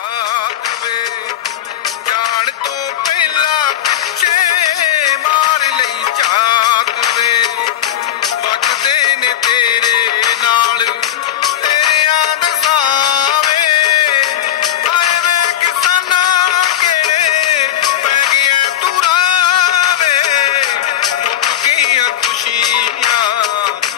Ah.